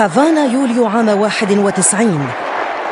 هافانا يوليو عام 91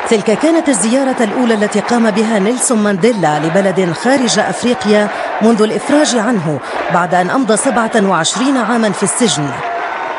تلك كانت الزيارة الأولى التي قام بها نيلسون مانديلا لبلد خارج أفريقيا منذ الإفراج عنه بعد أن أمضى 27 عاما في السجن.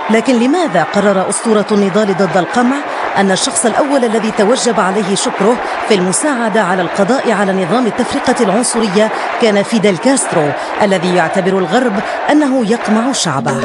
لكن لماذا قرر أسطورة النضال ضد القمع أن الشخص الأول الذي توجب عليه شكره في المساعدة على القضاء على نظام التفرقة العنصرية كان فيدل كاسترو الذي يعتبر الغرب أنه يقمع شعبه؟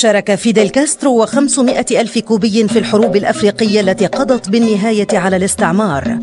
شارك فيدل كاسترو و500 ألف كوبي في الحروب الأفريقية التي قضت بالنهاية على الاستعمار.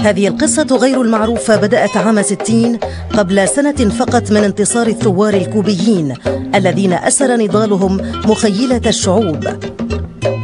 هذه القصة غير المعروفة بدأت عام 60 قبل سنة فقط من انتصار الثوار الكوبيين الذين أسر نضالهم مخيلة الشعوب.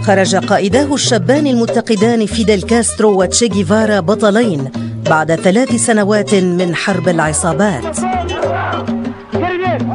خرج قائداه الشابان المتقدان فيدل كاسترو وتشي جيفارا بطلين بعد ثلاث سنوات من حرب العصابات.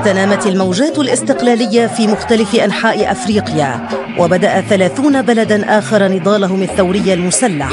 تنامت الموجات الاستقلالية في مختلف أنحاء أفريقيا وبدأ ثلاثون بلدا آخر نضالهم الثوري المسلح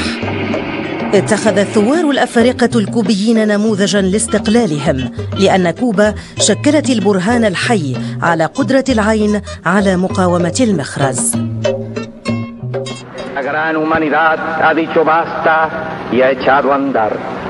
اتخذ الثوار الأفارقة الكوبيين نموذجا لاستقلالهم لأن كوبا شكلت البرهان الحي على قدرة العين على مقاومة المخرز La gran humanidad ha dicho basta y ha echado a andar.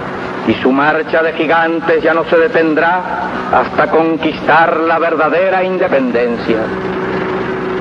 Y su marcha de gigantes ya no se detendrá hasta conquistar la verdadera independencia.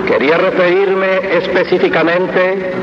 Quería referirme específicamente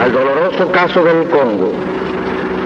al doloroso caso del Congo,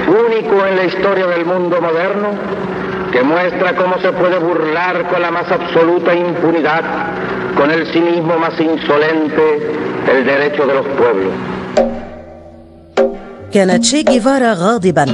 único en la historia del mundo moderno que muestra cómo se puede burlar con la más absoluta impunidad, con el cinismo más insolente, el derecho de los pueblos. كان تشي جيفارا غاضبا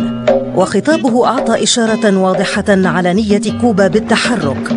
وخطابه أعطى إشارة واضحة على نية كوبا بالتحرك.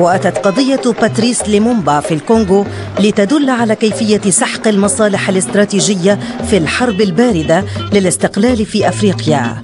وأتت قضية باتريس ليمومبا في الكونغو لتدل على كيفية سحق المصالح الاستراتيجية في الحرب الباردة للاستقلال في أفريقيا.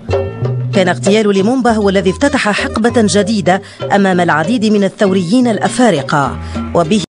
كان اغتيال ليمومبا هو الذي افتتح حقبة جديدة أمام العديد من الثوريين الأفارقة وبه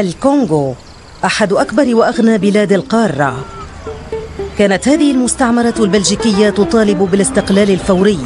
الكونغو أحد أكبر وأغنى بلاد القارة. كانت هذه المستعمرة البلجيكية تطالب بالاستقلال الفوري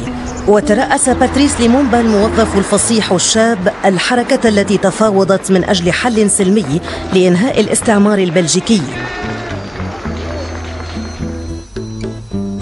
وترأس باتريس ليمومبا الموظف الفصيح الشاب الحركة التي تفاوضت من أجل حل سلمي لإنهاء الاستعمار البلجيكي.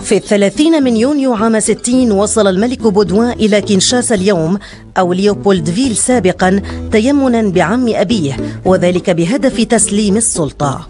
في الثلاثين من يونيو عام 60 وصل الملك بودوان إلى كينشاسا اليوم أو ليوبولدفيل سابقا تيمنا بعم أبيه وذلك بهدف تسليم السلطة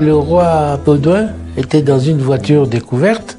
Le roi Baudouin était dans une voiture découverte.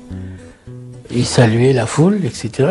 Il saluait la foule, etc.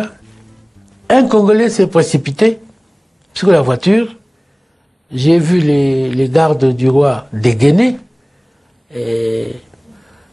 Un Congolais s'est précipité sur la voiture. J'ai vu les, les gardes du roi dégainer. Et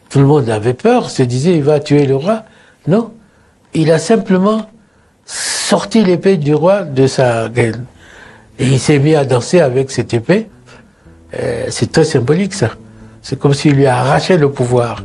tout le monde avait peur, se disait il va tuer le roi. Non, il a simplement sorti l'épée du roi de sa gaine. Et il s'est mis à danser avec cette épée. Euh, c'est très symbolique ça. C'est comme s'il lui a arraché le pouvoir.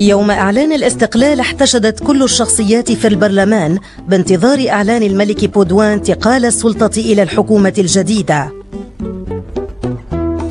يوم إعلان الاستقلال احتشدت كل الشخصيات في البرلمان بانتظار إعلان الملك بودوان انتقال السلطة إلى الحكومة الجديدة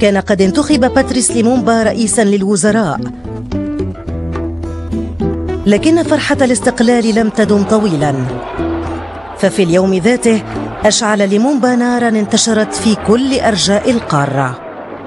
كان قد انتخب باتريس ليمومبا رئيسا للوزراء لكن فرحة الاستقلال لم تدم طويلا ففي اليوم ذاته أشعل ليمومبا نارا انتشرت في كل أرجاء القارة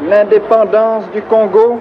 L'indépendance du Congo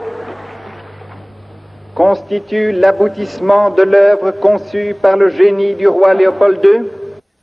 constitue l'aboutissement de l'œuvre conçue par le génie du roi Léopold II.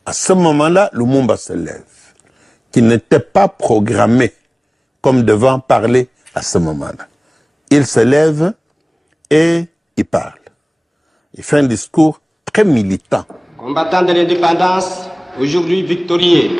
À ce moment-là, Lumumba se lève, qui n'était pas programmé comme devant parler à ce moment-là. Il se lève et il parle. Il fait un discours très militant. Combattant de l'indépendance, aujourd'hui victorieux,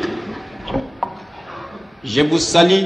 je vous salue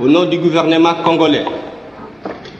au nom du gouvernement congolais.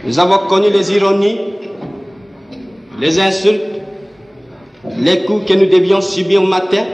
Nous avons connu les ironies, les insultes, les coups que nous devions subir matin,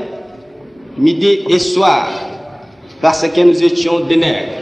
midi et soir parce que nous étions des nègres.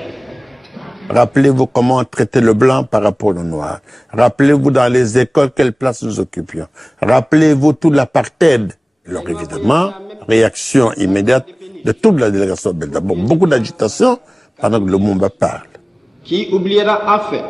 Rappelez-vous comment on traitait le blanc par rapport au noir. Rappelez-vous dans les écoles quelle place nous occupions. Rappelez-vous tout l'apartheid. Alors évidemment, réaction immédiate de toute la délégation belge. D'abord, beaucoup d'agitation pendant que le Mumba parle. Qui oubliera enfin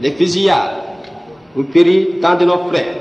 les fusillades où périt tant de nos frères,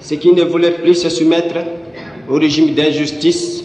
ceux qui ne voulaient plus se soumettre au régime d'injustice,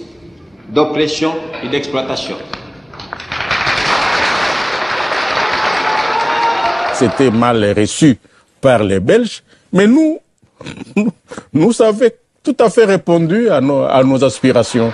d'oppression et d'exploitation? C'était mal reçu par les Belges, mais nous, nous avons tout à fait répondu à nos, à aspirations.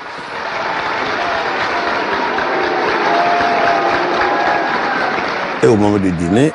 Et au moment du dîner,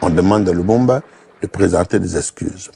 on demande à Lubumba de présenter des excuses.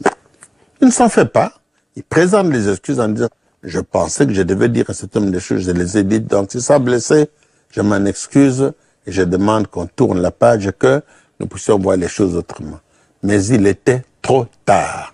Il ne s'en fait pas. Il présente les excuses en disant Je pensais que je devais dire un certain nombre de choses, je les ai dites. Donc, si ça blessé, je m'en excuse et je demande qu'on tourne la page et que nous puissions voir les choses autrement. Mais il était trop tard.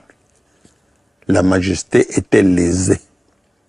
La majesté était lésée.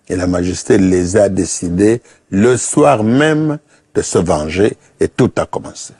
Et la majesté les a décidé le soir même de se venger et tout a commencé.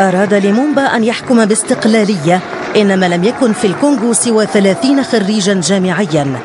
أراد ليمومبا أن يحكم باستقلالية إنما لم يكن في الكونغو سوى ثلاثين خريجا جامعيا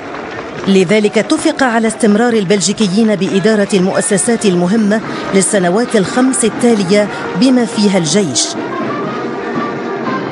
لذلك اتفق على استمرار البلجيكيين بإدارة المؤسسات المهمة للسنوات الخمس التالية بما فيها الجيش.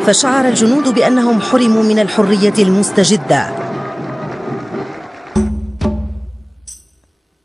فشعر الجنود بأنهم حرموا من الحرية المستجدة.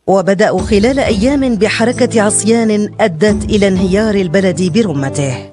وبدأوا خلال أيام بحركة عصيان أدت إلى انهيار البلد برمته.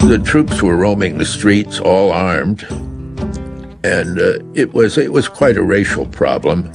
The troops were roaming the streets, all armed, and uh, it was it was quite a racial problem.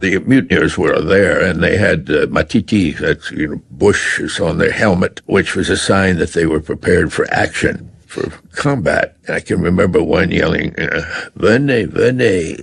The mutineers were there, and they had uh, matiti, that's you know bushes on their helmet, which was a sign that they were prepared for action, for combat. I can remember one yelling, uh, "Venez, venez,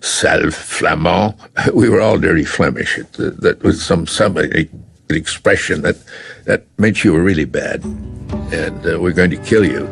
sale flamand." We were all dirty Flemish. It, that was some some expression that that meant you were really bad and uh, we're going to kill you.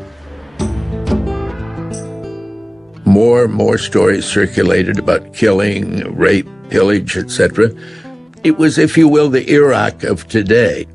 More and more stories circulated about killing, rape, pillage, etc. It was, if you will, the Iraq of today.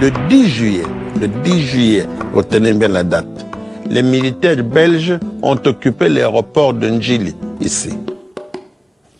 Le 10 juillet, le 10 juillet, retenez bien la date, les militaires belges ont occupé l'aéroport de Njili, ici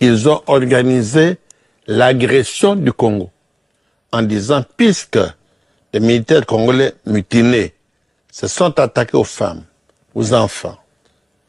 ils ont organisé l'agression du Congo en disant, puisque les militaires congolais mutinés se sont attaqués aux femmes, aux enfants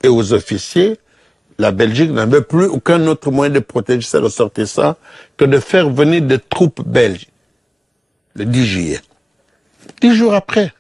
et aux officiers, la Belgique n'avait plus aucun autre moyen de protéger ses ressortissants que de faire venir des troupes belges le 10 juillet. Dix jours après,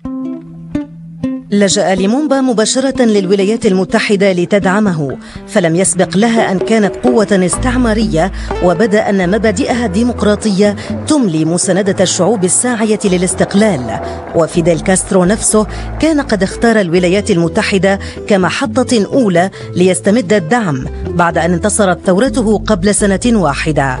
لجأ ليمومبا مباشرة للولايات المتحدة لتدعمه فلم يسبق لها أن كانت قوة استعمارية وبدأ أن مبادئها الديمقراطية تملي مساندة الشعوب الساعية للاستقلال. وفيديل كاسترو نفسه كان قد اختار الولايات المتحدة كمحطة أولى ليستمد الدعم بعد أن انتصرت ثورته قبل سنة واحدة.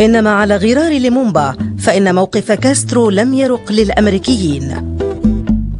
إنما على غرار ليمومبا فإن موقف كاسترو لم يرق للأمريكيين.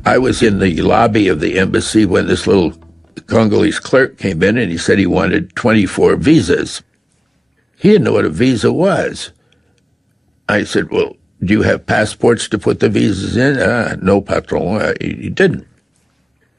I was in the lobby of the embassy when this little Congolese clerk came in and he said he wanted 24 visas. He didn't know what a visa was. I said, Well, do you have passports to put the visas in? Uh, no, patron. Uh, he, he, didn't.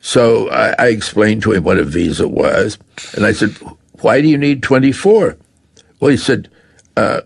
So I, I explained to him what a visa was. And I said, Why do you need 24? Well, he said, uh,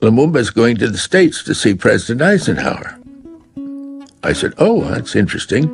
Lumumba is going to the States to see President Eisenhower. I said, Oh, that's interesting.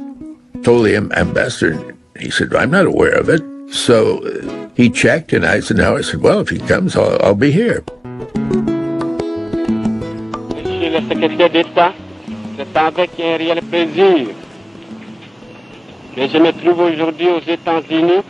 Told the ambassador. He said, I'm not aware of it. So uh, he checked, and Eisenhower said, now I said, Well, if he comes, I'll, I'll be here. Je me trouve aujourd'hui aux États-Unis,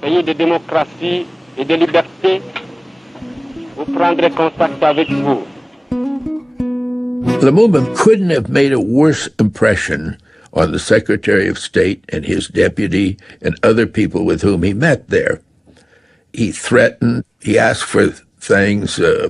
pays de démocratie et de liberté, pour prendre contact avec vous. The movement couldn't have made a worse impression on the Secretary of State and his deputy and other people with whom he met there. He threatened, he asked for things, uh,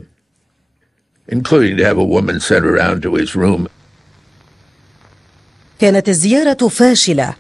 including to have a woman sent around to his room. كانت الزيارة فاشلة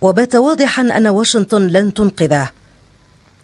وبات واضحا أن واشنطن لن تنقذه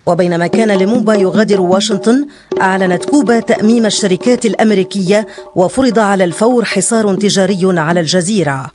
وبينما كان لومومبا يغادر واشنطن أعلنت كوبا تأميم الشركات الأمريكية وفرض على الفور حصار تجاري على الجزيرة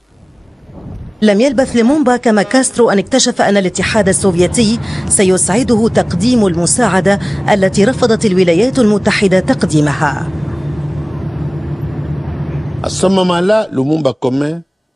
لم يلبث لمومبا كما كاسترو أن اكتشف أن الاتحاد السوفيتي سيسعده تقديم المساعدة التي رفضت الولايات المتحدة تقديمها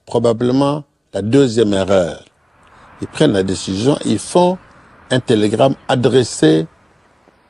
probablement la deuxième erreur. Ils prennent la décision, ils font un télégramme adressé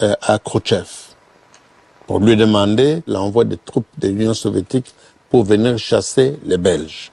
euh, à Khrouchtchev pour lui demander l'envoi des troupes de l'Union soviétique pour venir chasser les Belges.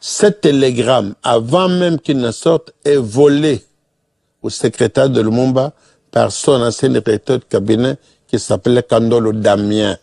Ce télégramme, avant même qu'il ne sorte, est volé au secrétaire de Lumumba par son ancien directeur de cabinet qui s'appelait Kandolo Damien.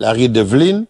Larry Devlin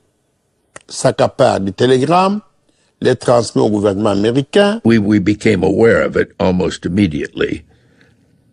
s'accapare du télégramme, les au gouvernement américain. We, we became aware of it almost immediately,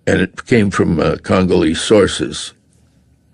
and it came from uh, Congolese sources.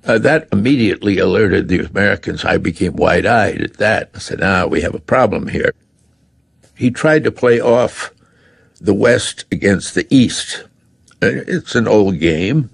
Uh, that immediately alerted the Americans. I became wide eyed at that. I said, ah, we have a problem here. He tried to play off the West against the East. Uh, it's an old game,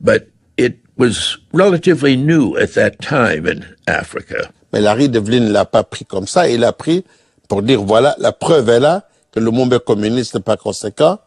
but it was relatively new at that time in Africa. Mais Larry Devlin l'a pas pris comme ça, il l'a pris pour dire voilà, la preuve est là que le monde communiste n'est pas conséquent.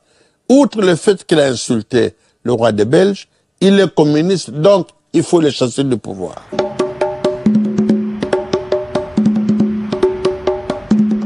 Outre le fait qu'il a insulté le roi des Belges, il est communiste, donc il faut le chasser du pouvoir.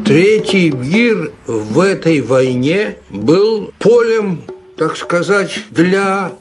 Третий мир в этой войне был полем, так сказать, для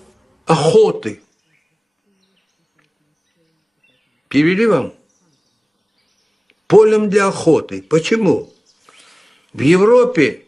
охоты. Перевели вам? Полем для охоты. Почему? В Европе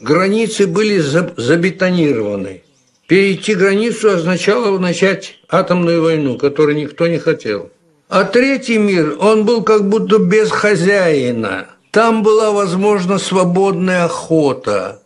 границы были забетонированы. Перейти границу означало начать атомную войну, которую никто не хотел. А третий мир, он был как будто без хозяина. Там была возможна свободная охота.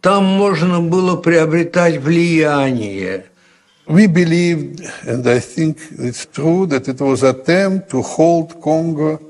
Там можно было приобретать влияние. We believed, and I think it's true, that it was attempt to hold Congo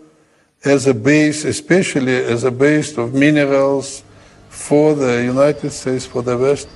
as a base, especially as a base of minerals for the United States, for the West.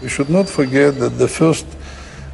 We should not forget that the first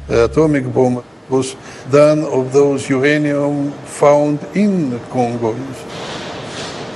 uh, atomic bomb was done of those uranium found in Congo.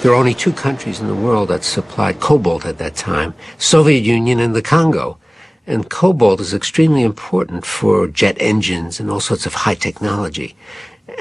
There are only two countries in the world that supplied cobalt at that time, Soviet Union and the Congo. And cobalt is extremely important for jet engines and all sorts of high technology.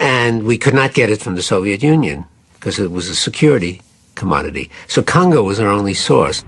And we could not get it from the Soviet Union because it was a security commodity. So Congo was our only source.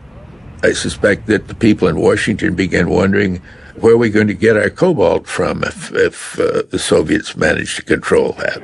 I suspect that the people in Washington began wondering where are we going to get our cobalt from if, if uh, the Soviets managed to control that.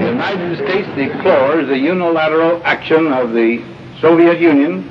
The United States deplores the unilateral action of the Soviet Union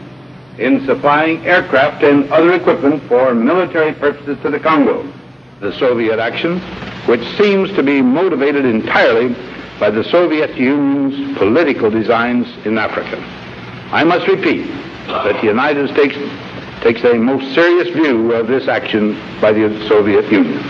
in supplying aircraft and other equipment for military purposes to the Congo The Soviet action, which seems to be motivated entirely by the Soviet Union's political designs in Africa. I must repeat that the United States takes a most serious view of this action by the Soviet Union.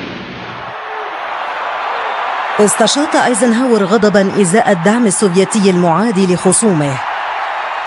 استشاط ايزنهاور غضبا ازاء الدعم السوفيتي المعادي لخصومه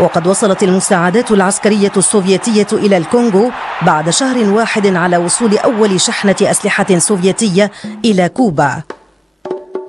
وقد وصلت المساعدات العسكرية السوفيتية إلى الكونغو بعد شهر واحد على وصول أول شحنة أسلحة سوفيتية إلى كوبا.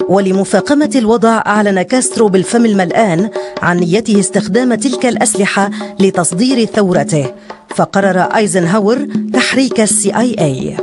ولمفاقمة الوضع أعلن كاسترو بالفم الملآن عن نيته استخدام تلك الأسلحة لتصدير ثورته فقرر أيزنهاور تحريك ال CIA.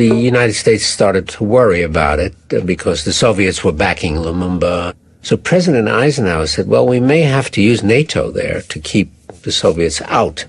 The United States started to worry about it uh, because the Soviets were backing Lumumba. So President Eisenhower said, well, we may have to use NATO there to keep the Soviets out.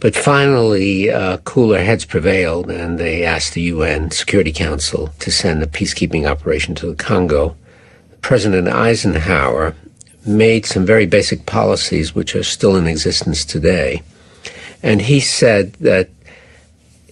But finally, uh, cooler heads prevailed, and they asked the UN Security Council to send a peacekeeping operation to the Congo. President Eisenhower made some very basic policies which are still in existence today. And he said that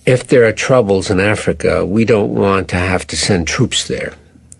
if there are troubles in Africa, we don't want to have to send troops there,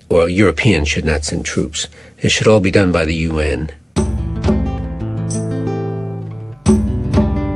or Europeans should not send troops. It should all be done by the UN.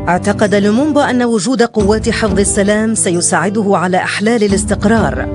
أعتقد لومومبا أن وجود قوات حفظ السلام سيساعده على إحلال الاستقرار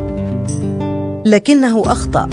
لكنه أخطأ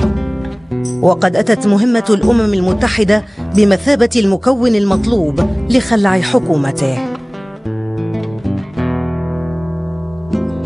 وقد أتت مهمة الأمم المتحدة بمثابة المكون المطلوب لخلع حكومته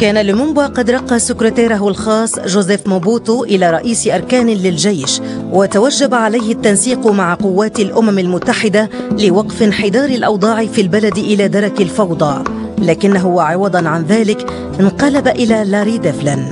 كان لومومبا قد رقى سكرتيره الخاص جوزيف موبوتو إلى رئيس أركان للجيش وتوجب عليه التنسيق مع قوات الأمم المتحدة لوقف انحدار الأوضاع في البلد إلى درك الفوضى لكنه وعوضا عن ذلك انقلب إلى لاري ديفلن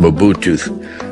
Mobutu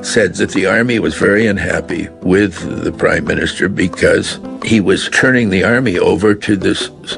said that the army was very unhappy with the prime minister because he was turning the army over to the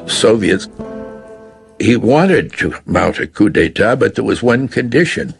Soviets. He wanted to mount a coup d'etat, but there was one condition.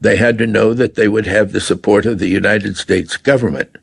They had to know that they would have the support of the United States government.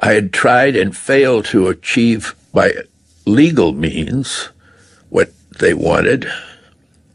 I had tried and failed to achieve by legal means what they wanted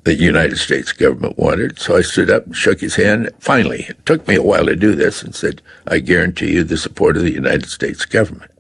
the United States government wanted. So I stood up and shook his hand. Finally, it took me a while to do this and said, I guarantee you the support of the United States government.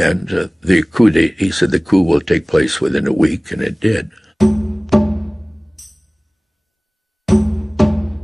And uh, the coup, he said the coup will take place within a week, and it did.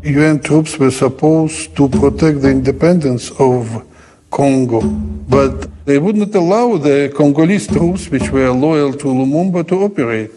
UN troops were supposed to protect the independence of Congo, but they would not allow the Congolese troops, which were loyal to Lumumba, to operate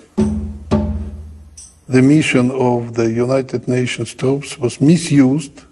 the mission of the United Nations troops was misused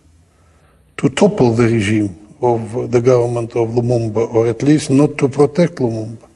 to topple the regime of the government of Lumumba, or at least not to protect Lumumba.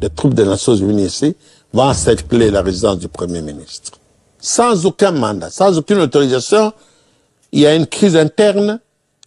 Les troupes des Nations Unies ici vont encercler la résidence du Premier ministre. Sans aucun mandat, sans aucune autorisation, il y a une crise interne,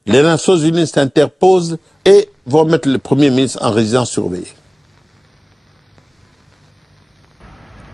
les Nations Unies s'interposent et vont mettre le Premier ministre en résidence surveillée.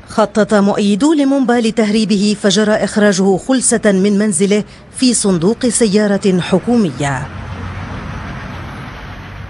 خطط مؤيدو لمومبا لتهريبه فجرى إخراجه خلسة من منزله في صندوق سيارة حكومية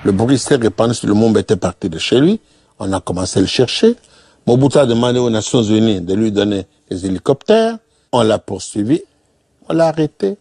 Le bruit s'est répandu sur le Lumumba était parti de chez lui. On a commencé à le chercher. Mobutu a demandé aux Nations Unies de lui donner des hélicoptères. On l'a poursuivi. On l'a arrêté.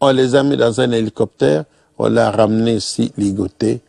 On les a mis dans un hélicoptère. On l'a ramené ici, ligoté,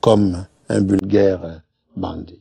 comme un vulgaire bandit.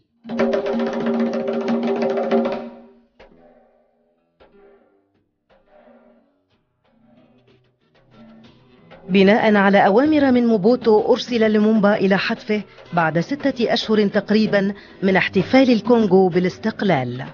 بناء على أوامر من موبوتو أرسل لومومبا إلى حتفه بعد ستة أشهر تقريبا من احتفال الكونغو بالاستقلال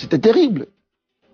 C'était terrible.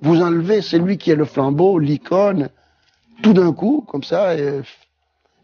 Vous enlevez celui qui est le flambeau, l'icône, tout d'un coup, comme ça, et,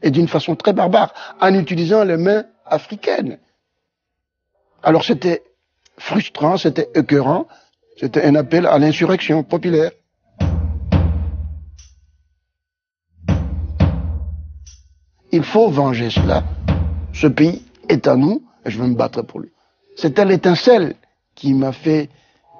et d'une façon très barbare, en utilisant les mains africaines. Alors c'était frustrant, c'était écœurant, c'était un appel à l'insurrection populaire. Il faut venger cela. Ce pays est à nous et je vais me battre pour lui. C'était l'étincelle qui m'a fait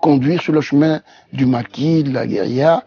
conduire sur le chemin du maquis, de la guérilla.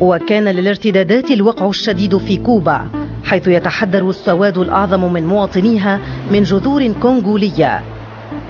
وكان للارتدادات الوقع الشديد في كوبا حيث يتحدر السواد الأعظم من مواطنيها من جذور كونغولية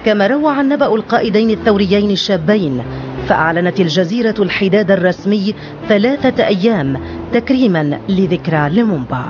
كما روع النبأ القائدين الثوريين الشابين فأعلنت الجزيرة الحداد الرسمي ثلاثة أيام تكريما لذكرى لمومبا.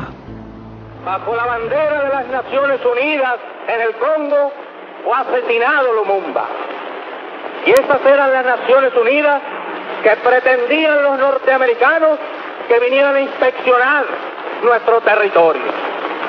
Nuestro territorio,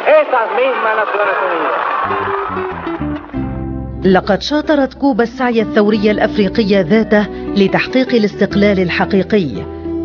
esas mismas Naciones Unidas. لقد شاطرت كوبا السعي الثوري الأفريقي ذاته لتحقيق الاستقلال الحقيقي.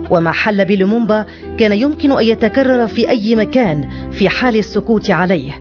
وما حل بلومومبا كان يمكن أن يتكرر في أي مكان في حال السكوت عليه.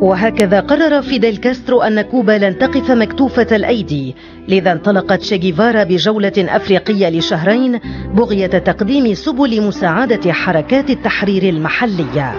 وهكذا قرر فيديل كاسترو أن كوبا لن تقف مكتوفة الأيدي لذا انطلق تشي غيفارا بجولة أفريقية لشهرين بغية تقديم سبل مساعدة حركات التحرير المحلية.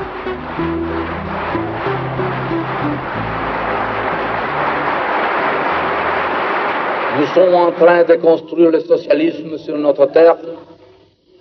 Nous sommes en train de construire le socialisme sur notre terre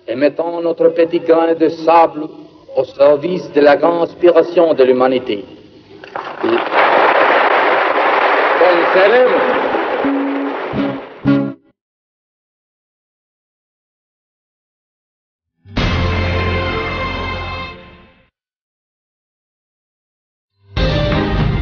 et mettons notre petit grain de sable au service de la grande inspiration de l'humanité.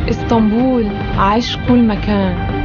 اسطنبول عايش كل مكان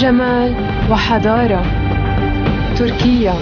جمال وحضارة تركيا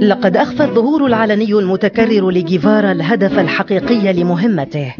لقد أخفى الظهور العلني المتكرر لجيفارا الهدف الحقيقي لمهمته.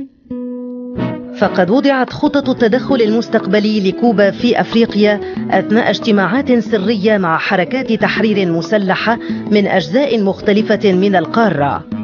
فقد وضعت خطط التدخل المستقبلي لكوبا في أفريقيا أثناء اجتماعات سرية مع حركات تحرير مسلحة من أجزاء مختلفة من القارة.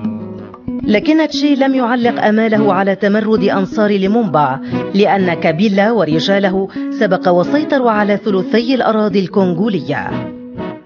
لكن تشي لم يعلق اماله على تمرد انصار لمومبا لان كابيلا ورجاله سبق وسيطروا على ثلثي الاراضي الكونغوليه.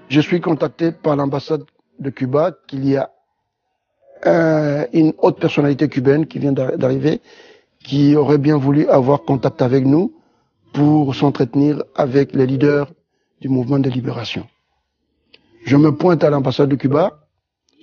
Je suis contacté par l'ambassade de Cuba qu'il y a euh, une haute personnalité cubaine qui vient d'arriver qui aurait bien voulu avoir contact avec nous pour s'entretenir avec les leaders du mouvement de libération. Je me pointe à l'ambassade de Cuba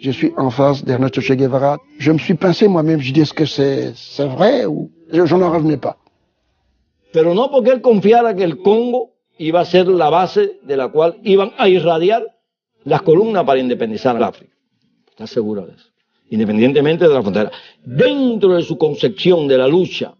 je suis en face d'Ernesto Che Guevara. Je me suis pincé moi-même, je dis est-ce que c'est vrai ou je n'en revenais pas. Pero no porque él confiara que el Congo iba a ser la base de la cual iban a irradiar las columnas para independizar al África. Está seguro de eso. Independientemente de la frontera. Dentro de su concepción de la lucha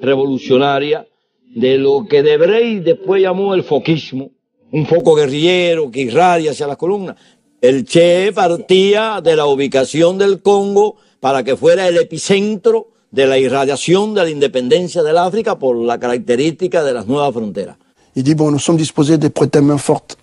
revolucionaria, de lo que Debrey después llamó el foquismo, un foco guerrillero que irradia hacia las columnas, el Che partía de la ubicación del Congo para que fuera el epicentro de la irradiación de la independencia del África por la característica de las nuevas fronteras. Il dit, bon, nous sommes disposés de prêter main forte.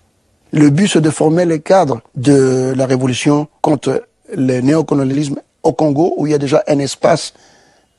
Le but, c'est de former les cadres de la révolution contre le néocolonialisme au Congo, où il y a déjà un espace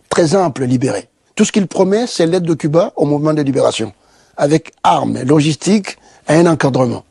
très ample libéré. Tout ce qu'il promet, c'est l'aide de Cuba au mouvement de libération, avec armes, logistique et un encadrement.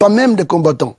Pas même des combattants.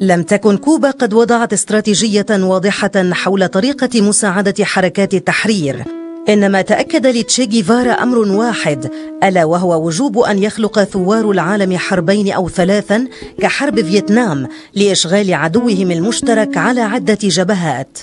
لم تكن كوبا قد وضعت استراتيجية واضحة حول طريقة مساعدة حركات التحرير. إنما تأكد لتشي جيفارا أمر واحد ألا وهو وجوب أن يخلق ثوار العالم حربين أو ثلاثا كحرب فيتنام لإشغال عدوهم المشترك على عدة جبهات.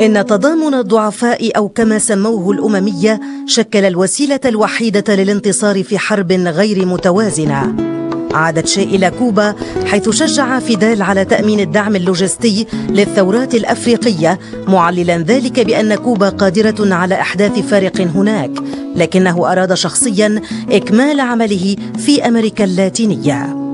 إن تضامن الضعفاء أو كما سموه الأممية شكل الوسيلة الوحيدة للانتصار في حرب غير متوازنة. عادت شيء إلى كوبا حيث شجع فيدال على تأمين الدعم اللوجستي للثورات الأفريقية معللا ذلك بأن كوبا قادرة على إحداث فارق هناك لكنه أراد شخصيا إكمال عمله في أمريكا اللاتينية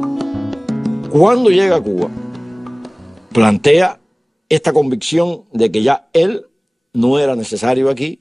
esta convicción de que ya él no era necesario aquí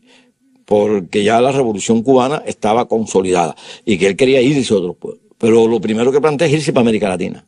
porque ya la revolución cubana estaba consolidada y que él quería irse a otros pueblos. Pero lo primero que plantea es irse para América Latina.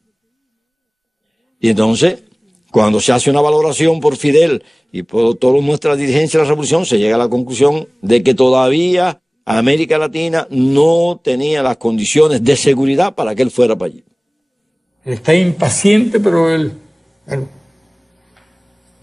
Y entonces, cuando se hace una valoración por Fidel y por toda nuestra dirigencia de la revolución, se llega a la conclusión de que todavía América Latina no tenía las condiciones de seguridad para que él fuera para allí. Está impaciente, pero él,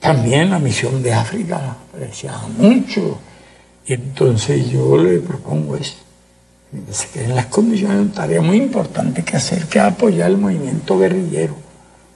también la misión de África apreciaba mucho. Y entonces yo le propongo eso que en las condiciones una tarea muy importante que hacer, que apoyar el movimiento guerrillero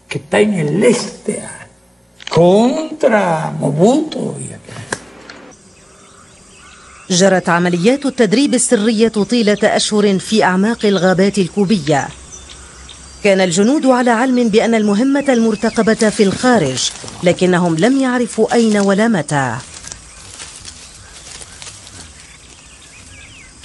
que está en el este contra Mobutu. جرت عمليات التدريب السرية طيلة أشهر في أعماق الغابات الكوبية كان الجنود على علم بأن المهمة المرتقبة في الخارج لكنهم لم يعرفوا أين ولا متى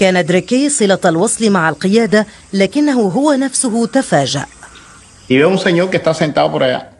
كان دريكي صلة الوصل مع القيادة لكنه هو نفسه تفاجأ Y veo un señor que está sentado por allá.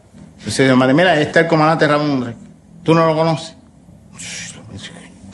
Dice, mira, este es el comandante Ramón. ¿Tú no lo conoces?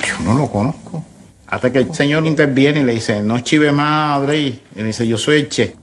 Yo no lo conozco. Hasta que el señor interviene y le dice, no chive más, Drey. Y le dice, yo soy el Che.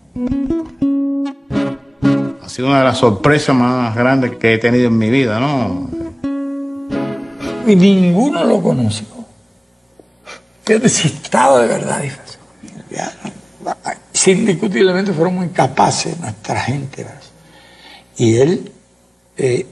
Ha sido una de las sorpresas más grandes que he tenido en mi vida, ¿no? Y ninguno lo conoce. Fíjate si estaba de verdad indiscutiblemente fueron muy capaces nuestra gente. Y él eh,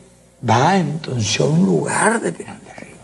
va entonces a un lugar de Pinal de Río.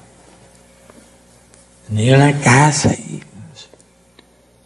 Tenía una casa ahí.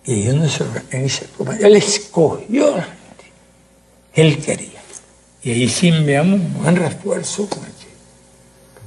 Y ahí donde se organiza. Él escogió la gente. Él quería. Y ahí sí enviamos un buen refuerzo con el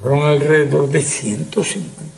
Fueron alrededor de 150 hombres.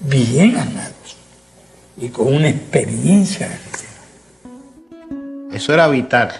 Bien armados. Y con una experiencia Eso era vital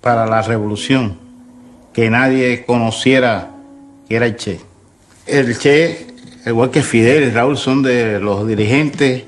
para la revolución, que nadie conociera que era el Che. El Che, igual que Fidel y Raúl, son de los dirigentes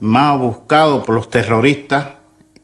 más buscados por los terroristas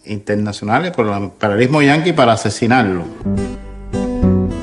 internacionales, por el imperialismo yanqui para asesinarlo.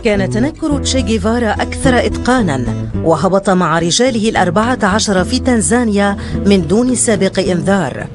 كان تنكر تشي جيفارا أكثر إتقانا وهبط مع رجاله الأربعة عشر في تنزانيا من دون سابق إنذار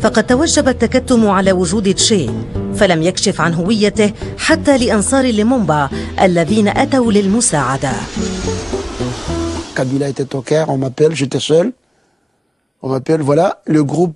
فقد توجب التكتم على وجود تشي فلم يكشف عن هويته حتى لأنصار ليمومبا الذين أتوا للمساعدة on m'appelle, j'étais seul. On m'appelle, voilà, le groupe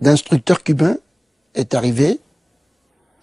d'instructeurs cubains est arrivé.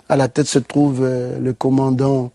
À la tête se trouve euh, le commandant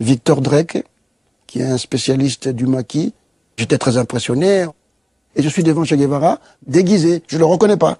Victor Drake, qui est un spécialiste du maquis. J'étais très impressionné. Et je suis devant Che Guevara, déguisé. Je ne le reconnais pas.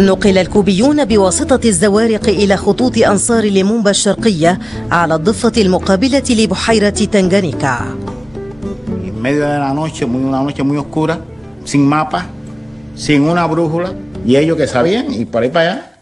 نقل الكوبيون بواسطة الزوارق إلى خطوط أنصار ليمومبا الشرقية على الضفة المقابلة لبحيرة تنغانيكا. En medio de la noche, muy, una noche muy oscura, sin mapa, sin una brújula, y ellos que sabían, y por ahí para allá,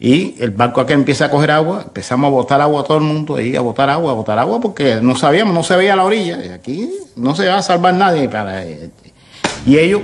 Y el barco acá empieza a coger agua, empezamos a botar agua a todo el mundo, ahí a botar agua, a botar agua, porque no sabíamos, no se veía la orilla, y aquí no se va a salvar nadie. Para, y ellos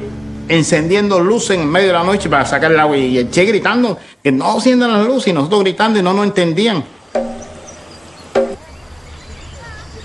encendiendo luces en medio de la noche para sacar el agua, y el Che gritando que no enciendan las luces, y nosotros gritando y no nos entendían.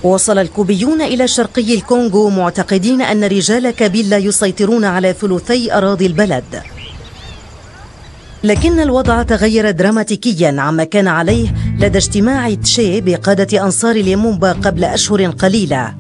وصل الكوبيون إلى شرقي الكونغو معتقدين أن رجال كابيلا يسيطرون على ثلثي أراضي البلد لكن الوضع تغير دراماتيكيا عما كان عليه لدى اجتماع تشي بقادة أنصار ليمومبا قبل أشهر قليلة.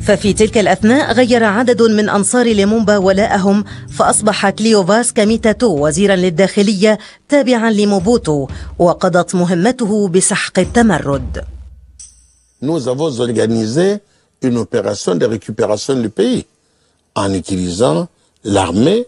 ففي تلك الأثناء غير عدد من أنصار ليمومبا ولاءهم فأصبح كليوفاس كاميتاتو وزيرا للداخلية تابعا لموبوتو وقضت مهمته بسحق التمرد. Nous avons organisé une opération de récupération du pays en utilisant l'armée,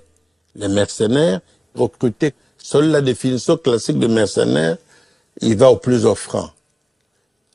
les mercenaires recruter. Seule la définition classique de mercenaire, il va au plus offrant.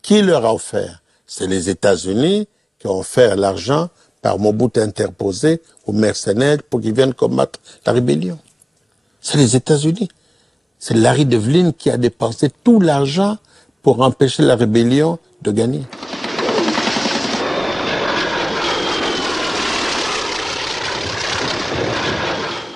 Qui leur a offert? C'est les États-Unis qui ont offert l'argent par Mobutu interposé aux mercenaires pour qu'ils viennent combattre la rébellion. C'est les États-Unis. C'est Larry Devlin qui a dépensé tout l'argent pour empêcher la rébellion de gagner.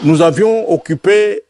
Nous avions occupé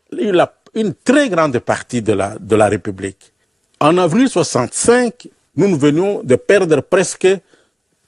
une très grande partie de la, République. En avril 65, nous, nous venions de perdre presque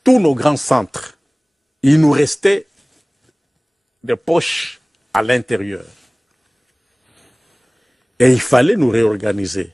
tous nos grands centres. Il nous restait des poches à l'intérieur. Et il fallait nous réorganiser.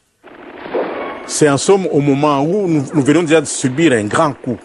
C'est en somme au moment où nous, nous venions déjà de subir un grand coup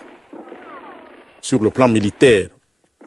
sur le plan militaire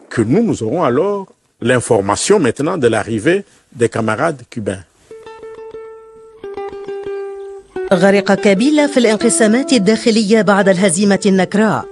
que nous, nous aurons alors l'information maintenant de l'arrivée des camarades cubains. غرق كابيلا في الانقسامات الداخلية بعد الهزيمة النكراء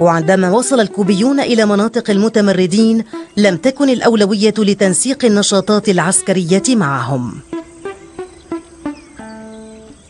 وعندما وصل الكوبيون إلى مناطق المتمردين لم تكن الأولوية لتنسيق النشاطات العسكرية معهم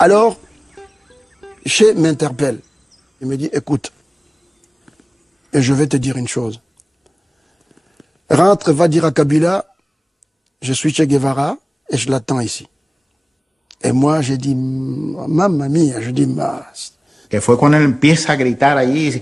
Alors, Che m'interpelle. Il me dit, écoute, et je vais te dire une chose. Rentre, va dire à Kabila, je suis Che Guevara et je l'attends ici. Et moi, j'ai dit, mamma mia, je dis, ma... Que fue cuando él empieza a gritar allí,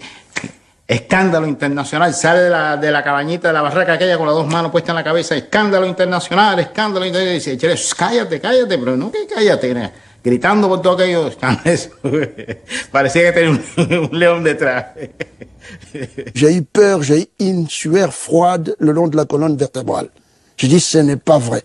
escándalo internacional, sale de la, de la cabañita, de la barraca aquella con las dos manos puestas en la cabeza, escándalo internacional, escándalo internacional, y dice, cállate, cállate, pero no que cállate, gritando por todo aquello, parecía que tenía un, un león detrás. J'ai eu peur, j'ai eu une sueur froide le long de la colonne vertébrale. J'ai dit, ce n'est pas vrai.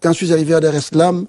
Quand je suis arrivé à Dar es Salaam,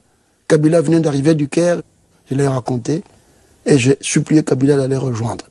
Kabila venait d'arriver du Caire, je l'ai raconté, et j'ai supplié Kabila d'aller rejoindre.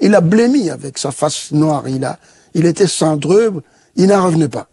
il a blêmi avec sa face noire. Il, a, il était cendreux, il n'en revenait pas.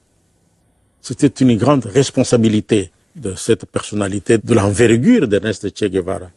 C'était une grande responsabilité de cette personnalité, de l'envergure d'Ernest Che Guevara.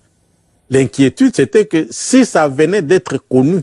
L'inquiétude, c'était que si ça venait d'être connu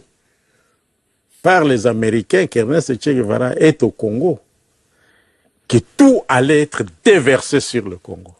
par les Américains qu'Ernest Che Guevara est au Congo, que tout allait être déversé sur le Congo.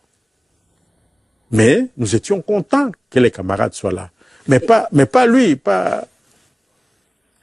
Mais nous étions contents que les camarades soient là. Mais pas, mais pas lui, pas,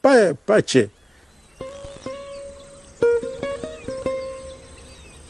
pas, pas Che.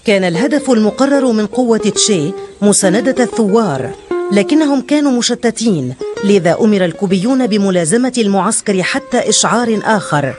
كان الهدف المقرر من قوة تشي مساندة الثوار لكنهم كانوا مشتتين لذا أمر الكوبيون بملازمة المعسكر حتى إشعار آخر.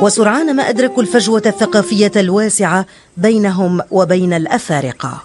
وسرعان ما أدركوا الفجوة الثقافية الواسعة بينهم وبين الأفارقة.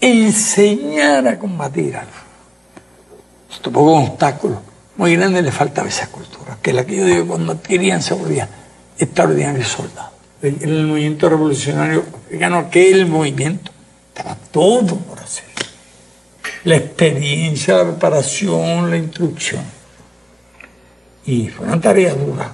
Enseñar a combatir algo. Esto un obstáculo muy grande, le faltaba esa cultura, que la que yo digo cuando adquirían seguridad, extraordinarios soldados. En el movimiento revolucionario africano, aquel movimiento, estaba todo por hacer. La experiencia, la preparación, la instrucción. Y fue una tarea dura.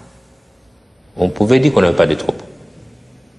On pouvait dire qu'on n'avait pas de troupes,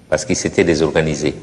parce qu'ils s'étaient désorganisés.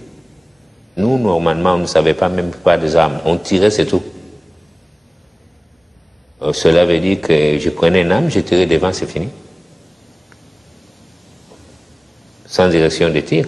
Nous, normalement, on ne savait pas même pas des armes. On tirait, c'est tout. Euh, cela veut dire que je prenais une arme, je tirais devant, c'est fini. Sans direction de tir,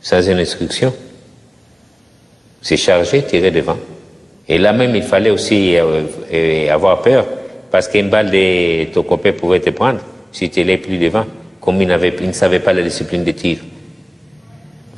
sans une instruction. C'est chargé, tirer devant. Et là même, il fallait aussi euh, euh, avoir peur, parce qu'une balle de ton copain pouvait te prendre si tu n'allais plus devant, comme il, il ne savait pas la discipline de tir.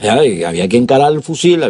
Ya, y había que encarar el fusil,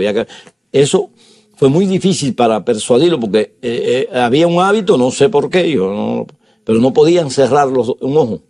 fue muy difícil para persuadirlo porque eh, eh, había un hábito, no sé por qué, yo pero no podían cerrar un ojo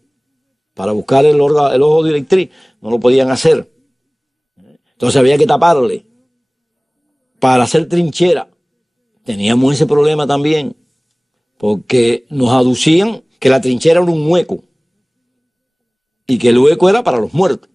para buscar el ojo directriz, no lo podían hacer. Entonces había que taparle para hacer trinchera. Teníamos ese problema también, porque nos aducían que la trinchera era un hueco y que el hueco era para los muertos.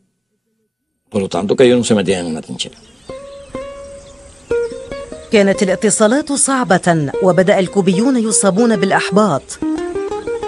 Por lo tanto, que ellos no se metían en la trinchera. كانت الاتصالات صعبة وبدأ الكوبيون يصابون بالأحباط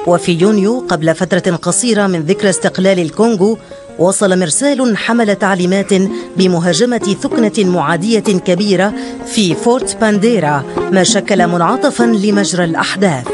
وفي يونيو قبل فترة قصيرة من ذكرى استقلال الكونغو وصل مرسال حمل تعليمات بمهاجمة ثكنة معادية كبيرة في فورت بانديرا ما شكل منعطفا لمجرى الأحداث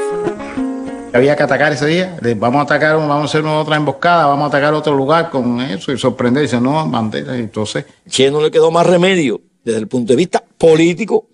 Había que atacar ese día. Vamos a atacar, vamos a hacer otra emboscada, vamos a atacar otro lugar con eso y sorprender. Dice, no, bandera. Entonces, Che no le quedó más remedio desde el punto de vista político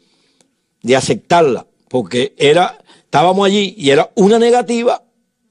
de aceptarla, porque era, estábamos allí y era una negativa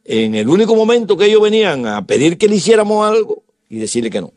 en el único momento que ellos venían a pedir que le hiciéramos algo y decirle que no.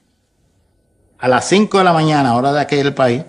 a las 5 de la mañana, hora de aquel país,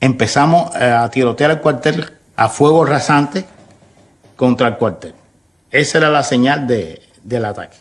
empezamos eh, a tirotear el cuartel a fuego rasante contra el cuartel. Esa era la señal de- del ataque.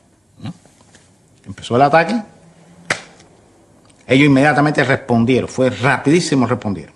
Empezó el ataque. Ellos inmediatamente respondieron. Fue rapidísimo respondieron.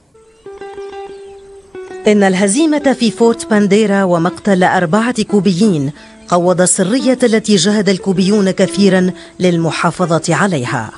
إن الهزيمة في فورت بانديرا ومقتل أربعة كوبيين قوض السرية التي جهد الكوبيون كثيرا للمحافظة عليها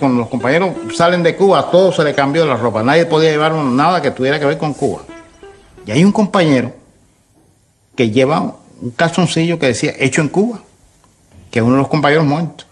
Cuando los compañeros salen de Cuba, a todos se le cambió la ropa. Nadie podía llevar nada que tuviera que ver con Cuba. Y hay un compañero que lleva un calzoncillo que decía hecho en Cuba, que es uno de los compañeros muertos.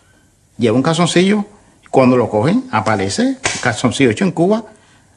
Lleva un calzoncillo, cuando lo cogen, aparece un calzoncillo hecho en Cuba,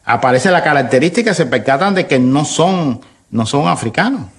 aparece la característica, se percatan de que no son, no son africanos.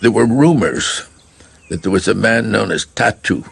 There were rumors that there was a man known as Tatu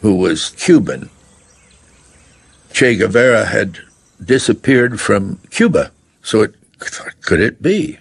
who was Cuban. Che Guevara had disappeared from Cuba. So it, could it be?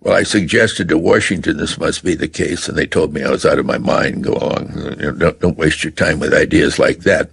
Well, I suggested to Washington this must be the case, and they told me I was out of my mind. Go along. Don't, don't waste your time with ideas like that.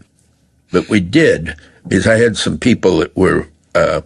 But we did, because I had some people that were, uh,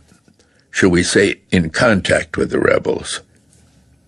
shall we say, in contact with the rebels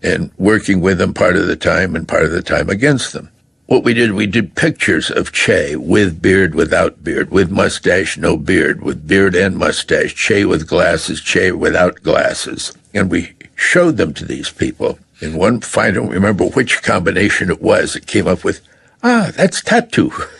and working with them part of the time and part of the time against them. What we did, we did pictures of Che with beard, without beard, with mustache, no beard, with beard and mustache, Che with glasses, Che without glasses. And we showed them to these people. And one, I don't remember which combination it was, it came up with, ah, that's tattoo.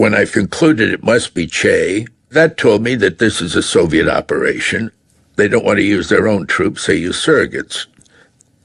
when I concluded it must be Che, That told me that this is a Soviet operation. They don't want to use their own troops, they use surrogates.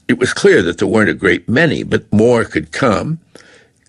It was clear that there weren't a great many, but more could come.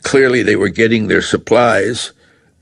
Clearly, they were getting their supplies,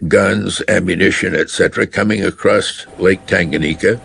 guns, ammunition, etc., coming across Lake Tanganyika.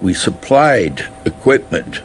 We supplied equipment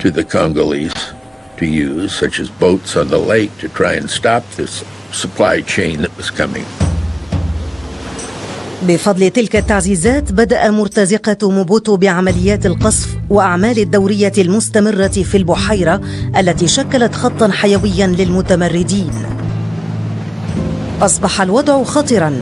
to the Congolese to use, such as boats on the lake, to try and stop this supply chain that was coming. بفضل تلك التعزيزات بدأ مرتزقة موبوتو بعمليات القصف وأعمال الدورية المستمرة في البحيرة التي شكلت خطا حيويا للمتمردين أصبح الوضع خطرا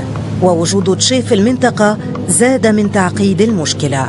ووجود تشي في المنطقة زاد من تعقيد المشكلة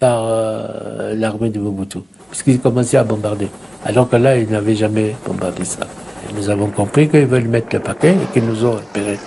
par euh, l'armée de Mobutu, puisqu'ils commençaient à bombarder. Alors que là, ils n'avaient jamais bombardé ça. Nous avons compris qu'ils veulent mettre le paquet et qu'ils nous ont repérés.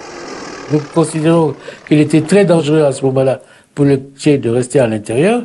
Nous considérons qu'il était très dangereux à ce moment-là pour le Tché de rester à l'intérieur.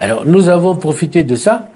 Alors nous avons profité de ça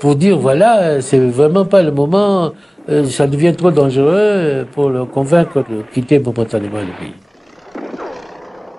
pour dire voilà, c'est vraiment pas le moment, euh, ça devient trop dangereux pour le convaincre de quitter momentanément le pays.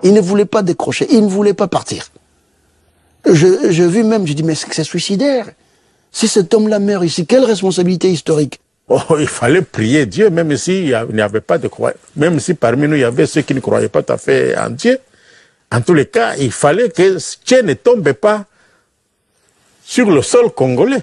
Il ne voulait pas décrocher, il ne voulait pas partir. Je, je vis même, je dis, mais c'est suicidaire. Si cet homme-là meurt ici, quelle responsabilité historique? Oh, il fallait prier Dieu, même s'il n'y avait pas de croyants, même si parmi nous il y avait ceux qui ne croyaient pas tout à fait en Dieu. En tous les cas, il fallait que Dieu ne tombe pas sur le sol congolais.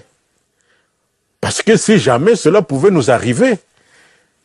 Parce que si jamais cela pouvait nous arriver,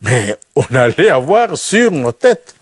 mais on allait avoir sur nos têtes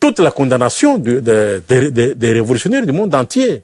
toute la condamnation de- de- de- de- des révolutionnaires du monde entier.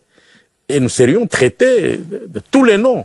Et nous serions traités de tous les noms.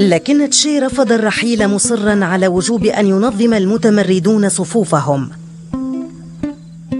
لكن تشي رفض الرحيل مصرا على وجوب أن ينظم المتمردون صفوفهم.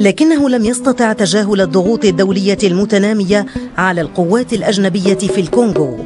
لكنه لم يستطع تجاهل الضغوط الدولية المتنامية على القوات الأجنبية في الكونغو.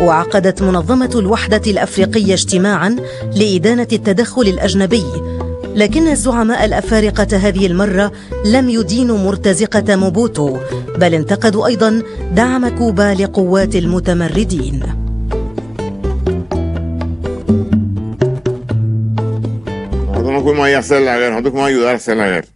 وعقدت منظمة الوحدة الأفريقية اجتماعا لإدانة التدخل الأجنبي. لكن الزعماء الأفارقة هذه المرة لم يدينوا مرتزقة موبوتو بل انتقدوا أيضا دعم كوبا لقوات المتمردين. Fuimos ahí a hacer la guerra, nosotros fuimos a ayudar a hacer la guerra.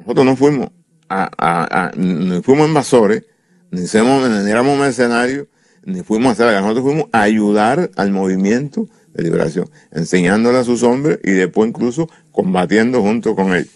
Nosotros no fuimos a, a- ni fuimos invasores, ni, éramos mercenarios, ni fuimos a hacer la guerra. Nosotros fuimos a ayudar al movimiento de liberación, enseñándole a sus hombres y después incluso combatiendo junto con ellos.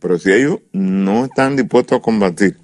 Pero si ellos no están dispuestos a combatir,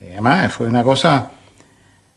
Además, fue una cosa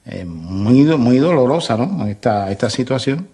eh, muy, muy dolorosa, ¿no? Esta, esta situación.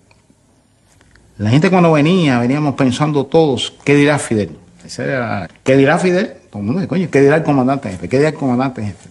La gente cuando venía, veníamos pensando todos, ¿qué dirá Fidel? Ese era, ¿Qué dirá Fidel? Todo el mundo dice, coño, ¿qué dirá el comandante jefe? ¿Qué dirá el comandante jefe?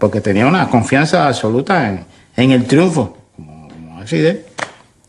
Porque tenía una confianza absoluta en, en el triunfo, como, como Fidel.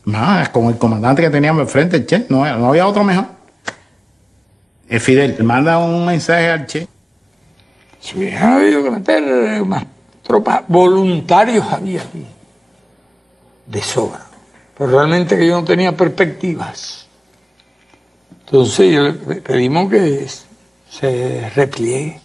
Más, como el comandante que teníamos enfrente, el Che, no, había otro mejor. Es Fidel, manda un mensaje al Che. Si hubieran habido que meter más tropas, voluntarios había aquí, de sobra. Pero realmente que yo no tenía perspectivas. Entonces yo le pedimos que se repliegue.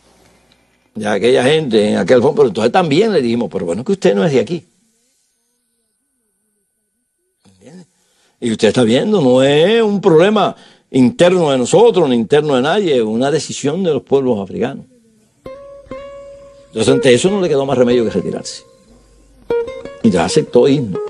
Ya aquella gente en aquel fondo, pero entonces también le dijimos, pero bueno, que usted no es de aquí. Y usted está viendo, no es un problema interno de nosotros, ni interno de nadie, es una decisión de los pueblos africanos. Entonces ante eso no le quedó más remedio que retirarse. Y ya aceptó irnos.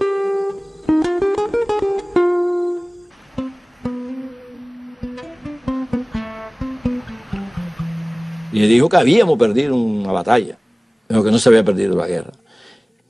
Y le dijo que habíamos perdido una batalla, pero que no se había perdido la guerra.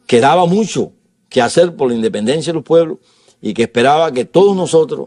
Quedaba mucho que hacer por la independencia de los pueblos y que esperaba que todos nosotros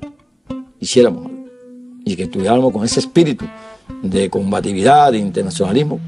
hiciéramos algo. Y que estuviéramos con ese espíritu de combatividad, de internacionalismo.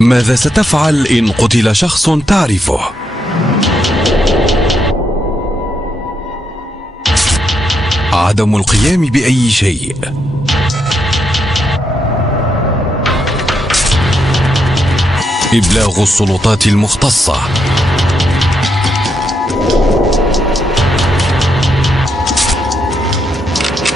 ماذا ستفعل إن قتل شخص تعرفه؟ عدم القيام بأي شيء. إبلاغ السلطات المختصة.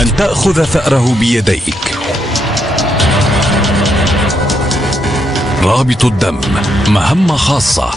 أن تأخذ ثأره بيديك. رابط الدم. مهمة خاصة.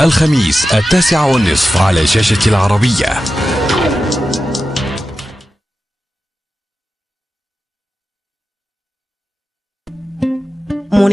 الخميس التاسع والنصف على شاشة العربية.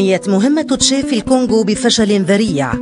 منيت مهمة تشي في الكونغو بفشل ذريع.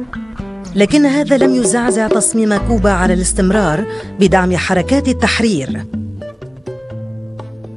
لكن هذا لم يزعزع تصميم كوبا على الاستمرار بدعم حركات التحرير.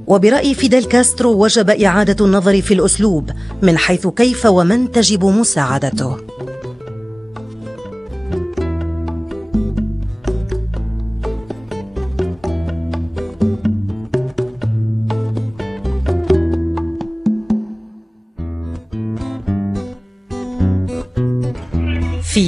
وبرأي فيديل كاسترو وجب إعادة النظر في الأسلوب من حيث كيف ومن تجب مساعدته.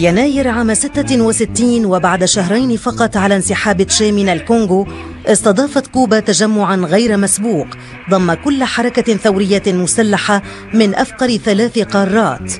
يناير عام 66 وبعد شهرين فقط على انسحاب تشي من الكونغو استضافت كوبا تجمعا غير مسبوق ضم كل حركة ثورية مسلحة من أفقر ثلاث قارات.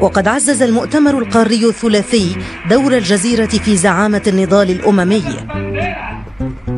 وقد عزز المؤتمر القاري الثلاثي دور الجزيرة في زعامة النضال الأممي.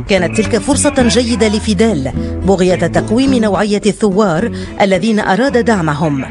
كانت تلك فرصة جيدة لفيدال بغية تقويم نوعية الثوار الذين أراد دعمهم.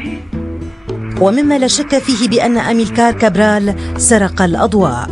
ومما لا شك فيه بأن أميلكار كابرال سرق الأضواء.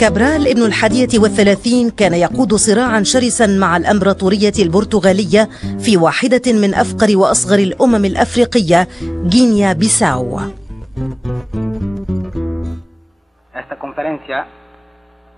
كابرال ابن الحادية والثلاثين كان يقود صراعا شرسا مع الأمبراطورية البرتغالية في واحدة من أفقر وأصغر الأمم الأفريقية غينيا بيساو.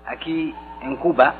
Aquí en Cuba,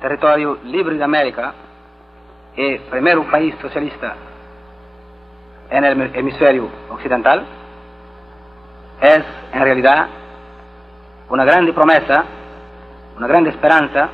territorio libre de América, y primer país socialista en el hemisferio occidental, es en realidad una grande promesa, una grande esperanza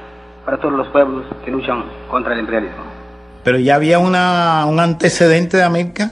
para todos los pueblos que luchan contra el imperialismo. Pero ya había una, un antecedente de América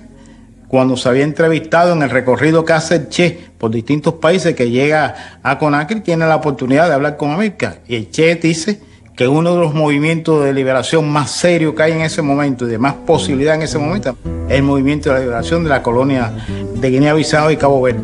cuando se había entrevistado en el recorrido que hace el Che por distintos países que llega a Conakry, tiene la oportunidad de hablar con América. Y el Che dice que uno de los movimientos de liberación más serios que hay en ese momento y de más posibilidad en ese momento es el movimiento de la liberación de la colonia de Guinea-Bissau y Cabo Verde.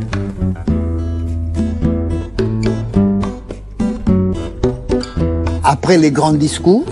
Après les grands discours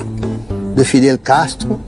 de Fidel Castro,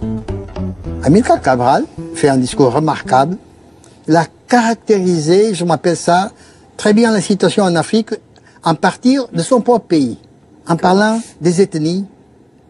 Amilcar Cabral fait un discours remarquable. Il a caractérisé, je m'appelle ça, très bien la situation en Afrique en partir de son propre pays, en parlant des ethnies,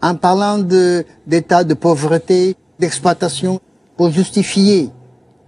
en parlant d'états de, de pauvreté, d'exploitation, pour justifier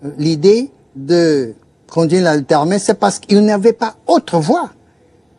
euh, l'idée de continuer la lutte armée, c'est parce qu'il n'y avait pas autre voie.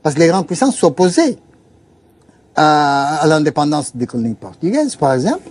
Parce que les grandes puissances s'opposaient à, à l'indépendance des colonies portugaises, par exemple.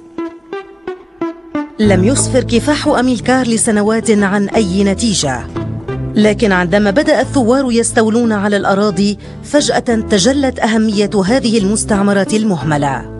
لم يسفر كفاح أميلكار لسنوات عن أي نتيجة لكن عندما بدأ الثوار يستولون على الأراضي فجأة تجلت أهمية هذه المستعمرات المهملة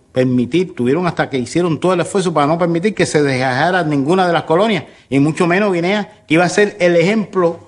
permitir, tuvieron hasta que hicieron todo el esfuerzo para no permitir que se dejara ninguna de las colonias, y mucho menos Guinea, que iba a ser el ejemplo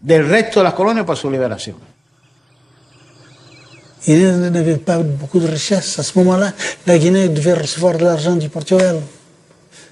del resto de las colonias para su liberación. Il n'avait pas beaucoup de richesse. À ce moment-là, la Guinée devait recevoir de l'argent du Portugal.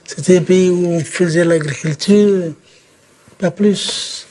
C'était un pays où on faisait l'agriculture, pas plus.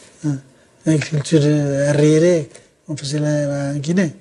L'agriculture arriérée, on faisait la, la Guinée.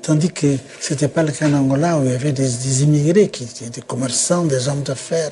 Tandis que ce n'était pas le cas en Angola où il y avait des, des immigrés qui étaient des commerçants, des hommes d'affaires.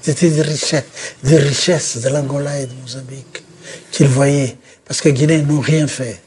C'était des richesses, des richesses de l'Angola et de Mozambique qu'ils voyaient. Parce que Guinée n'ont rien fait.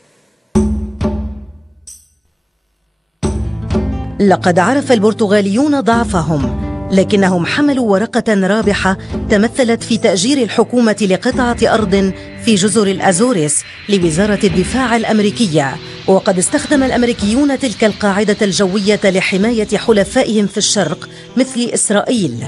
لقد عرف البرتغاليون ضعفهم لكنهم حملوا ورقة رابحة تمثلت في تأجير الحكومة لقطعة أرض في جزر الأزوريس لوزارة الدفاع الأمريكية وقد استخدم الأمريكيون تلك القاعدة الجوية لحماية حلفائهم في الشرق مثل إسرائيل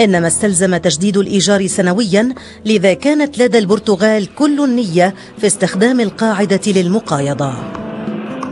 إنما استلزم تجديد الإيجار سنويا لذا كانت لدى البرتغال كل النية في استخدام القاعدة للمقايضة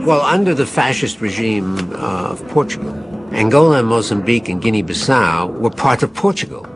Well, under the fascist regime uh, of Portugal, Angola and Mozambique and Guinea-Bissau were part of Portugal.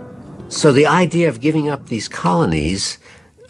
So the idea of giving up these colonies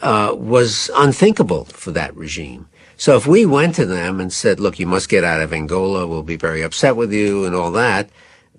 uh, was unthinkable for that regime. So if we went to them and said, look, you must get out of Angola, we'll be very upset with you and all that,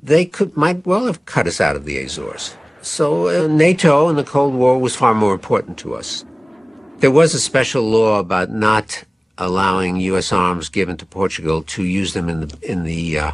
they could might well have cut us out of the Azores. So uh, NATO in the Cold War was far more important to us. There was a special law about not allowing U.S. arms given to Portugal to use them in the in the uh,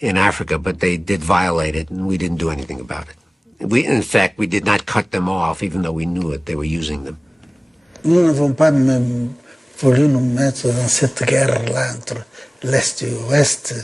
in Africa, but they did violate it, and we didn't do anything about it. We, in fact, we did not cut them off, even though we knew it. They were using them. Nous n'avons pas voulu nous mettre dans cette guerre-là entre l'Est et l'Ouest.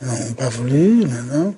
N'avons pas voulu, non, non.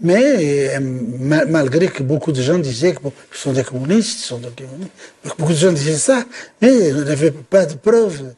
Mais euh, ma- malgré que beaucoup de gens disaient qu'ils sont des communistes, sont des communistes, beaucoup de gens disaient ça, mais on n'avait pas de preuves.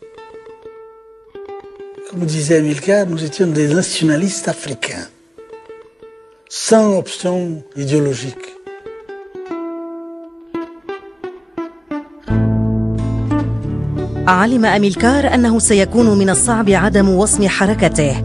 Comme disait Amilcar, nous étions des nationalistes africains, sans option idéologique. علم أميلكار أنه سيكون من الصعب عدم وصم حركته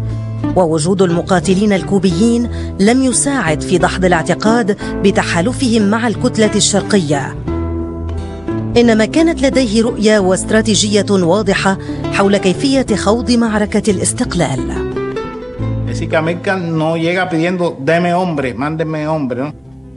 ووجود المقاتلين الكوبيين لم يساعد في دحض الاعتقاد بتحالفهم مع الكتلة الشرقية إنما كانت لديه رؤية واستراتيجية واضحة حول كيفية خوض معركة الاستقلال.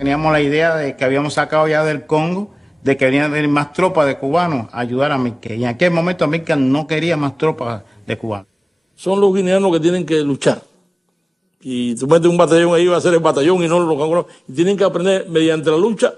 Teníamos la idea de que habíamos sacado ya del Congo, de que venían a venir más tropas de cubanos a ayudar a América. Y en aquel momento América no quería más tropas de cubanos. son los guineanos que tienen que luchar. Y tú metes un batallón ahí, va a ser el batallón y no los canguros. Y tienen que aprender mediante la lucha,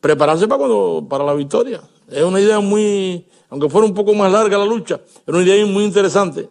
prepararse para cuando, para la victoria. Es una idea muy, aunque fuera un poco más larga la lucha, era una idea muy interesante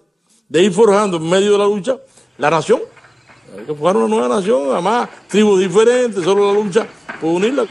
de ir forjando en medio de la lucha la nación. Hay que forjar una nueva nación, además tribus diferentes, solo la lucha por unirla.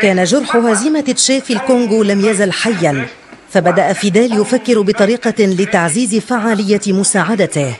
كان جرح هزيمة تشي في الكونغو لم يزل حيا فبدأ فيدال يفكر بطريقة لتعزيز فعالية مساعدته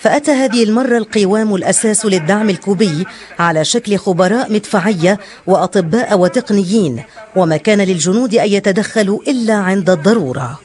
فأتى هذه المرة القوام الأساس للدعم الكوبي على شكل خبراء مدفعية وأطباء وتقنيين وما كان للجنود أن يتدخلوا إلا عند الضرورة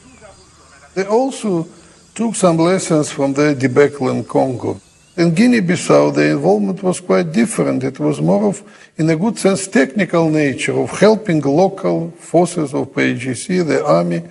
They also took some lessons from the debacle in Congo. In Guinea-Bissau, the involvement was quite different. It was more of, in a good sense, technical nature of helping local forces of PAGC, the army,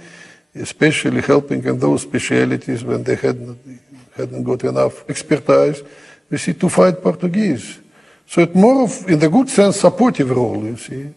especially helping in those specialities when they hadn't, hadn't got enough expertise, you see, to fight Portuguese. So it more of, in the good sense, supportive role, you see.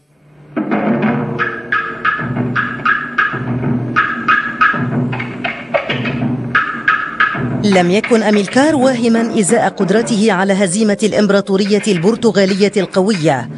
لم يكن أميلكار واهما إزاء قدرته على هزيمة الإمبراطورية البرتغالية القوية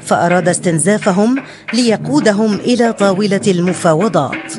فأراد استنزافهم ليقودهم إلى طاولة المفاوضات.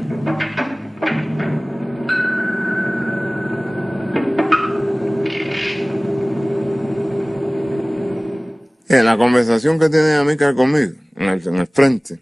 En la conversación que tiene Amícar conmigo, en el, en el frente,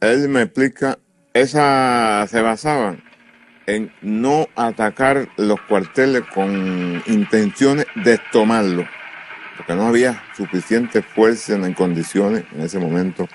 él me explica, esa se basaba en no atacar los cuarteles con intenciones de tomarlo, porque no había suficiente fuerza ni condiciones en ese momento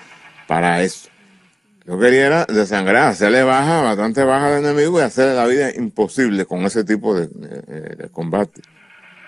para eso. Yo quería era desangrar, hacerle baja, bastante baja al enemigo y hacerle la vida imposible con ese tipo de- de combate.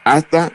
Hasta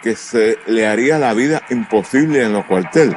que se le haría la vida imposible en los cuarteles.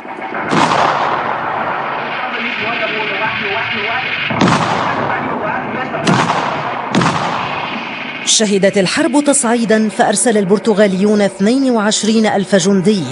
شهدت الحرب تصعيدا فأرسل البرتغاليون 22 ألف جندي.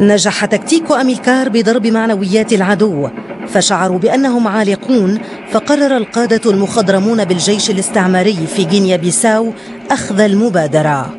نجح تكتيك أميلكار بضرب معنويات العدو فشعروا بأنهم عالقون فقرر القادة المخضرمون بالجيش الاستعماري في غينيا بيساو أخذ المبادرة.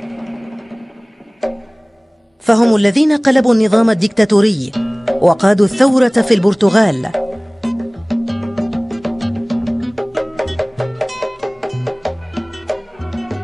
فهم الذين قلبوا النظام الديكتاتوري وقادوا الثورة في البرتغال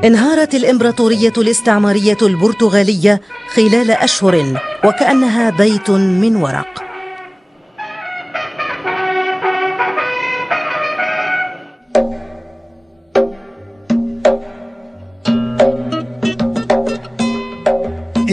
انهارت الإمبراطورية الاستعمارية البرتغالية خلال أشهر وكأنها بيت من ورق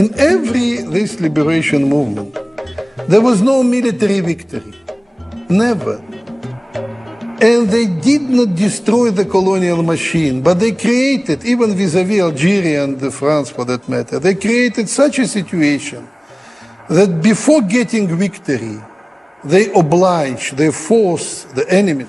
In every this liberation movement, there was no military victory. Never. And they did not destroy the colonial machine, but they created, even vis-à-vis Algeria and France for that matter, they created such a situation that before getting victory, they oblige, they force the enemy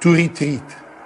to retreat,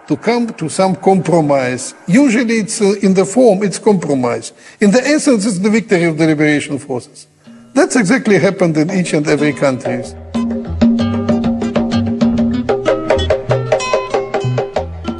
to come to some compromise. Usually it's uh, in the form, it's compromise. In the essence, it's the victory of the liberation forces. That's exactly happened in each and every country.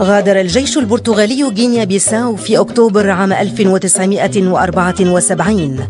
غادر الجيش البرتغالي غينيا بيساو في أكتوبر عام 1974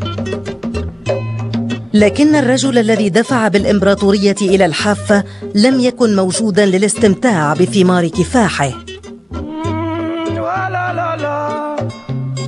لكن الرجل الذي دفع بالإمبراطورية إلى الحافة لم يكن موجودا للاستمتاع بثمار كفاحه.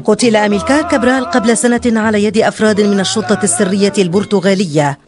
قتل أميلكار كابرال قبل سنة على يد أفراد من الشرطة السرية البرتغالية.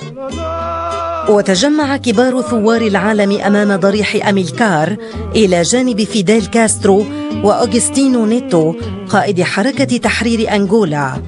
وتجمع كبار ثوار العالم أمام ضريح أميلكار إلى جانب فيديل كاسترو وأوغستينو نيتو قائد حركة تحرير أنغولا.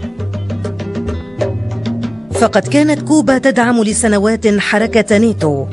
فقد كانت كوبا تدعم لسنوات حركة نيتو.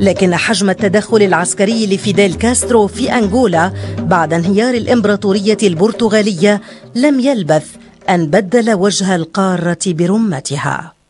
لكن حجم التدخل العسكري لفيديل كاسترو في أنغولا بعد انهيار الإمبراطورية البرتغالية لم يلبث أن بدل وجه القارة برمتها.